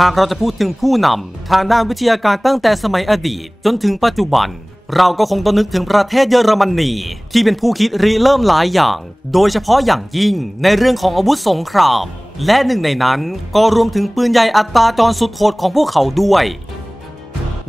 หากเราจะพูดถึงผู้นำทางด้านวิทยาการตั้งแต่สมัยอดีต จนถึงปัจจุบัน เราก็คงต้องนึกถึงประเทศเยอรมนีที่เป็นผู้คิดริเริ่มหลายอย่าง โดยเฉพาะอย่างยิ่งในเรื่องของอาวุธสงคราม และหนึ่งในนั้นก็รวมถึงปืนใหญ่อัตราจรสุดโหดของพวกเขาด้วย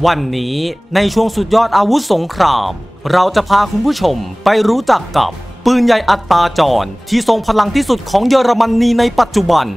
วันนี้ในช่วงสุดยอดอาวุธสงคราม เราจะพาคุณผู้ชมไปรู้จักกับปืนใหญ่อัตราจรที่ทรงพลังที่สุดของเยอรมนีในปัจจุบัน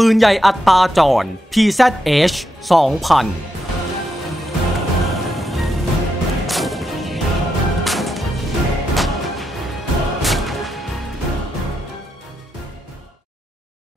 ปืนใหญ่อัตราจร PZH 2000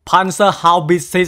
Panzer Haubitze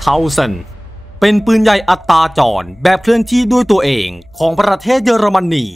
2000เป็นปืนใหญ่อัตราจรแบบเคลื่อนที่ด้วยตัวเองของประเทศเยอรมนี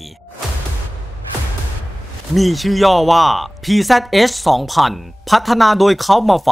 มีชื่อย่อว่า PZH 2000 พัฒนาโดยเขามาไฟ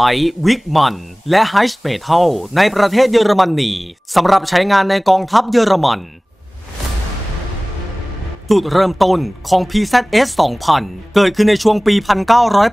วิกมัน และไฮส์เมทัลในประเทศเยอรมนีสำหรับใช้งานในกองทัพเยอรมันจุดเริ่มต้นของ PZS 2000 เกิดขึ้นในช่วงปี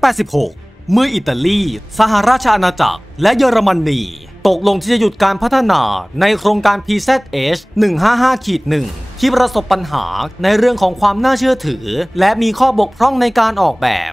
1986 เมื่ออิตาลี สหราชอาณาจักร และเยอรมนี ตกลงที่จะหยุดการพัฒนาในโครงการ PZH 155-1 ที่ประสบปัญหาในเรื่องของความน่าเชื่อถือ และมีข้อบกพร่องในการออกแบบ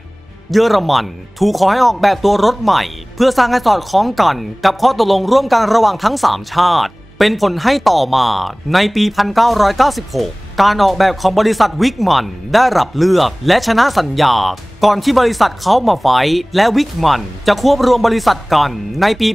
เยอรมันถูกขอให้ออกแบบตัวรถใหม่ เพื่อสร้างให้สอดคล้องกันกับข้อตกลงร่วมกันระหว่างทั้ง 3 ชาติ เป็นผลให้ต่อมาในปี 1996 การออกแบบของบริษัทวิกมันได้รับเลือกและชนะสัญญา ก่อนที่บริษัทเขามาไฟและวิกมันจะควบรวมบริษัทกันในปี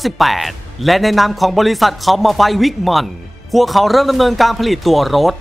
1998 และในนามของบริษัทเขามาไฟวิกมัน พวกเขาเริ่มดำเนินการผลิตตัวรถ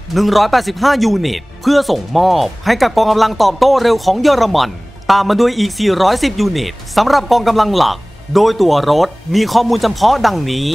185 ยูนิต เพื่อส่งมอบให้กับกองกำลังตอบโต้เร็วของเยอรมัน ตามมาด้วยอีก 410 ยูนิตสำหรับกองกำลังหลัก โดยตัวรถมีข้อมูลจำเพาะดังนี้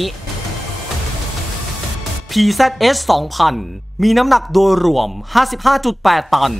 PZS 2000 มีน้ำหนักโดยรวม 55.8 ตัน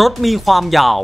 รถมีความยาว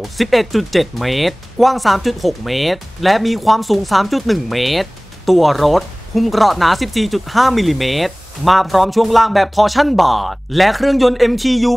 11.7 เมตร กว้าง 3.6 เมตร และมีความสูง 3.1 เมตร ตัวรถหุ้มเกราะหนา 14.5 มิลลิเมตร มาพร้อมช่วงล่างแบบทอร์ชั่นบาร์และเครื่องยนต์ MTU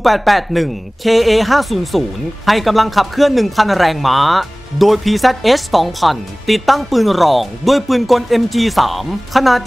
881 KA 500ให้กำลังขับเคลื่อน 1,000 แรงม้า โดย PZS 2000 ติดตั้งปืนรองด้วยปืนกล MG3 ขนาด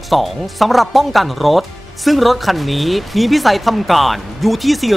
7.62 สำหรับป้องกันรถ ซึ่งรถคันนี้มีพิสัยทำการอยู่ที่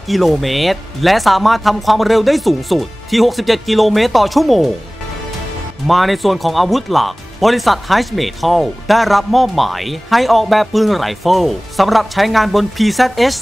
420 กิโลเมตร และสามารถทำความเร็วได้สูงสุดที่ 67 กิโลเมตรต่อชั่วโมง มาในส่วนของอาวุธหลัก บริษัท h i ์เมทัลได้รับมอบหมายให้ออกแบบปืนไรเฟิลสำหรับใช้งานบน PZS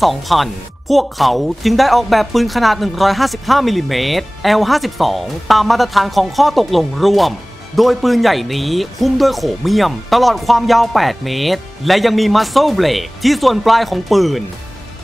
2000 พวกเขาจึงได้ออกแบบปืนขนาด 155มิลลิเมตร L52 ตามมาตรฐานของข้อตกลงร่วม โดยปืนใหญ่นี้หุ้มด้วยโขเมียม ตลอดความยาว 8 เมตร และยังมีมัสเซลเบรกที่ส่วนปลายของปืน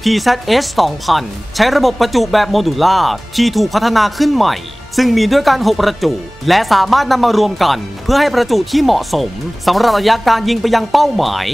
PZS 2000 ใช้ระบบประจุแบบโมดูล่าที่ถูกพัฒนาขึ้นใหม่ ซึ่งมีด้วยกัน6ประจุ และสามารถนำมารวมกัน เพื่อให้ประจุที่เหมาะสมสำหรับระยะการยิงไปยังเป้าหมาย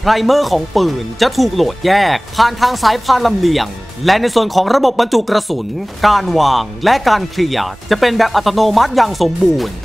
ไพรเมอร์ของปืนจะถูกโหลดแยก ผ่านทางสายพานลำเลียง และในส่วนของระบบบรรจุกระสุน การวางและการเคลียร์จะเป็นแบบอัตโนมัติอย่างสมบูรณ์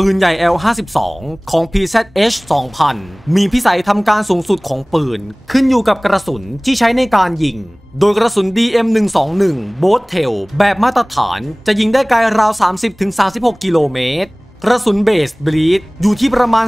ปืนใหญ่ L52 ของ PZH 2000 มีพิสัยทำการสูงสุดของปืน ขึ้นอยู่กับกระสุนที่ใช้ในการยิง โดยกระสุน DM121 b o a t t a i l แบบมาตรฐานจะยิงได้ไกลราว 30-36 กิโลเมตร กระสุนเบสบลีดอยู่ที่ประมาณ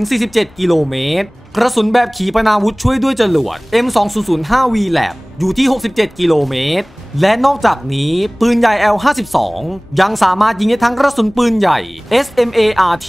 40-47 กิโลเมตร กระสุนแบบขีปนาวุธช่วยด้วยจรวด M2005 VLAB อยู่ที่ 67 กิโลเมตร และนอกจากนี้ปืนใหญ่ L52 ยังสามารถยิงได้ทั้งกระสุนปืนใหญ่ SMART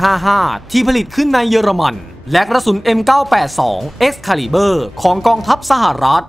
155 ที่ผลิตขึ้นในเยอรมัน และกระสุน M982 Excalibur ของกองทัพสหรัฐ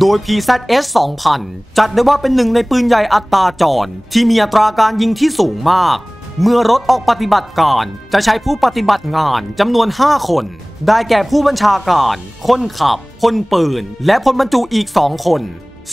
โดย PZS 2000 จัดได้ว่าเป็นหนึ่งในปืนใหญ่อัตราจร ที่มีอัตราการยิงที่สูงมาก เมื่อรถออกปฏิบัติการ จะใช้ผู้ปฏิบัติงานจำนวน 5 คน ได้แก่ผู้บัญชาการ คนขับ คนปืน และพลบรรจุอีก 2 คน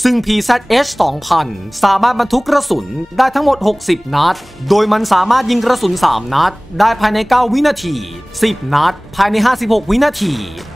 ซึ่ง PZH 2000 สามารถบรรทุกกระสุนได้ทั้งหมด 60 นัด โดยมันสามารถยิงกระสุน 3 นัด ได้ภายใน 9 วินาที 10 นัด ภายใน 56 วินาที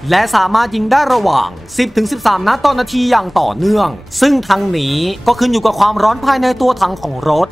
และสามารถยิงได้ระหว่าง 10-13 นัดต่อนาทีอย่างต่อเนื่อง ซึ่งทั้งนี้ก็ขึ้นอยู่กับความร้อนภายในตัวถังของรถ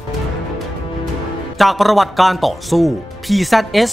จากประวัติการต่อสู้ PZS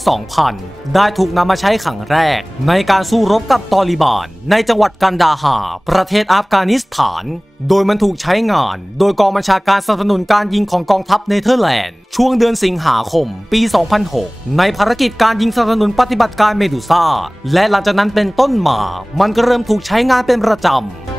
2000 ได้ถูกนำมาใช้ครั้งแรก ในการสู้รบกับตอริบาน ในจังหวัดกันดาหา ประเทศอัฟกานิสถาน โดยมันถูกใช้งาน โดยกองบัญชาการสนับสนุนการยิงของกองทัพเนเธอร์แลนด์ ช่วงเดือนสิงหาคม ปี 2006 ในภารกิจการยิงสนับสนุนปฏิบัติการเมดูซ่า และหลังจากนั้นเป็นต้นมา มันก็เริ่มถูกใช้งานเป็นประจำ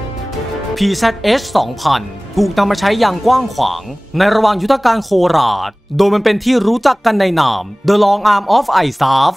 PZS 2000 ถูกนำมาใช้อย่างกว้างขวาง ในระหว่างยุทธการโคราช โดยมันเป็นที่รู้จักกันในนาม The Long Arm of ISAF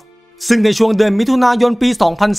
ซึ่งในช่วงเดือนมิถุนายนปี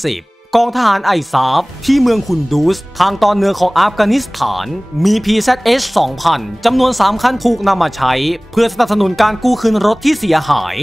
2010กองทหารไอซาฟที่เมืองคุนดูส ทางตอนเหนือของอัฟกานิสถาน มี PZS 2000 จำนวน 3 คันถูกนำมาใช้ เพื่อสนับสนุนการกู้คืนรถที่เสียหาย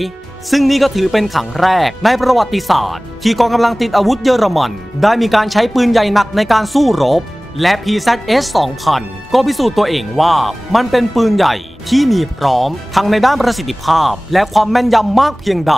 ซึ่งนี่ก็ถือเป็นครั้งแรกในประวัติศาสตร์ ที่กองกำลังติดอาวุธเยอรมัน ได้มีการใช้ปืนใหญ่หนักในการสู้รบ และ PZS 2000 ก็พิสูจน์ตัวเองว่ามันเป็นปืนใหญ่ที่มีพร้อมทั้งในด้านประสิทธิภาพ และความแม่นยำมากเพียงใด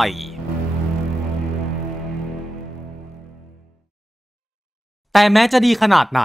แต่แม้จะดีขนาดไหน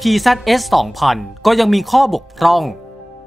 PZS 2000 ก็ยังมีข้อบกพร่อง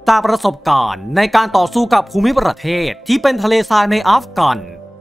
จากประสบการณ์ในการต่อสู้กับภูมิประเทศที่เป็นทะเลทรายในอัฟกัน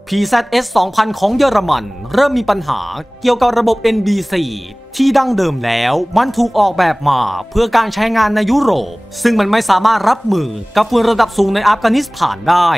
PZS 2000 ของเยอรมัน เริ่มมีปัญหาเกี่ยวกับระบบ NBC ที่ดั้งเดิมแล้วมันถูกออกแบบมาเพื่อการใช้งานในยุโรป ซึ่งมันไม่สามารถรับมือกับฝุ่นระดับสูงในอัฟกานิสถานได้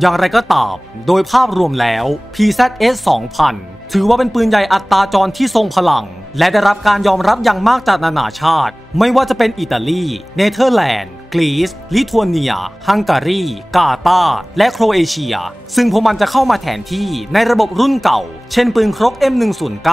อย่างไรก็ตาม โดยภาพรวมแล้ว PZS 2000 ถือว่าเป็นปืนใหญ่อัตราจรที่ทรงพลัง และได้รับการยอมรับอย่างมากจากนานาชาติ ไม่ว่าจะเป็นอิตาลี เนเธอร์แลนด์ กรีซ ลิทัวเนีย ฮังการี กาตาร์ และโครเอเชีย ซึ่งพวกมันจะเข้ามาแทนที่ในระบบรุ่นเก่า เช่นปืนครก M109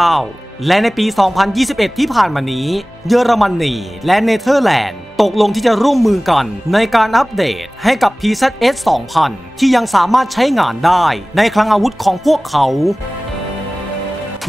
และในปี 2021 ที่ผ่านมานี้ เยอรมนีและเนเธอร์แลนด์ ตกลงที่จะร่วมมือกันในการอัปเดตให้กับ PZS 2000 ที่ยังสามารถใช้งานได้ในคลังอาวุธของพวกเขา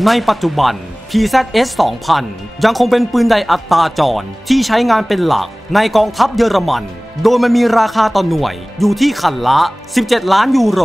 ในปัจจุบัน PZS 2000 ยังคงเป็นปืนใหญ่อัตราจรที่ใช้งานเป็นหลักในกองทัพเยอรมัน โดยมันมีราคาต่อหน่วยอยู่ที่คันละ 17 ล้านยูโร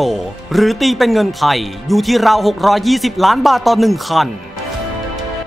หรือตีเป็นเงินไทยอยู่ที่ราว 620 ล้านบาทต่อ 1 คัน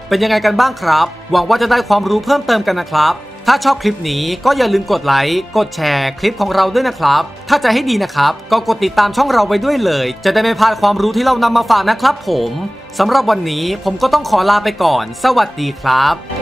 เป็นยังไงกันบ้างครับ หวังว่าจะได้ความรู้เพิ่มเติมกันนะครับ ถ้าชอบคลิปนี้ก็อย่าลืมกดไลค์ กดแชร์คลิปของเราด้วยนะครับ ถ้าจะให้ดีนะครับ ก็กดติดตามช่องเราไว้ด้วยเลย จะได้ไม่พลาดความรู้ที่เรานำมาฝากนะครับผมสำหรับวันนี้ผมก็ต้องขอลาไปก่อน สวัสดีครับ